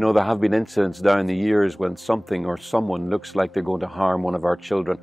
know, there have been incidents down the years when something or someone looks like they're going to harm one of our children.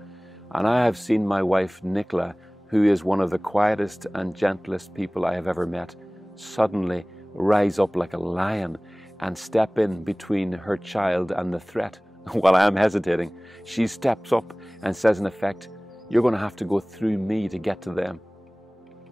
And I have seen my wife, Nicola, who is one of the quietest and gentlest people I have ever met, suddenly rise up like a lion and step in between her child and the threat. While I am hesitating, she steps up and says, in effect, You're going to have to go through me to get to them.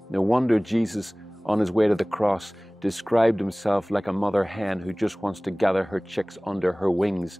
No wonder Jesus, on his way to the cross, described himself like a mother hen who just wants to gather her chicks under her wings.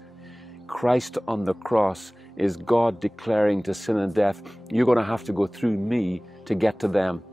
Christ on the cross is God declaring to sin and death, You're going to have to go through me to get to them.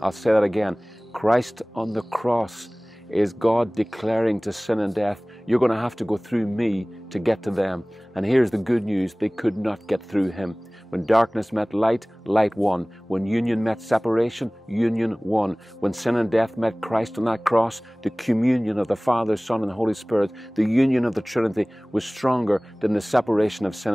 I'll say that again. Christ on the cross is God declaring to sin and death, You're going to have to go through me to get to them. And here's the good news they could not get through him. When darkness met light, light won. When union met separation, union won. When sin and death met Christ on that cross, the communion of the Father, Son, and Holy Spirit, the union of the Trinity was stronger than the separation of sin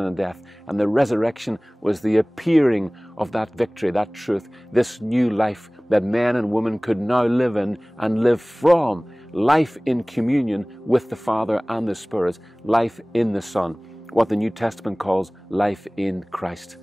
and death. And the resurrection was the appearing of that victory, that truth, this new life that man and woman could now live in and live from. Life in communion with the Father and the Spirit, life in the Son, what the New Testament calls life in Christ.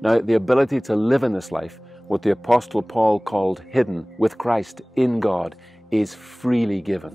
Now, the ability to live in this life, what the Apostle Paul called hidden with Christ in God, is freely given.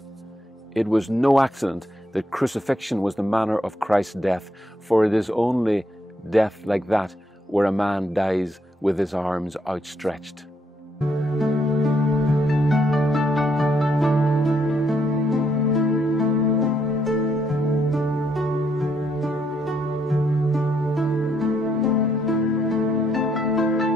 It was no accident that crucifixion was the manner of Christ's death, for it is only death like that where a man dies with his arms outstretched.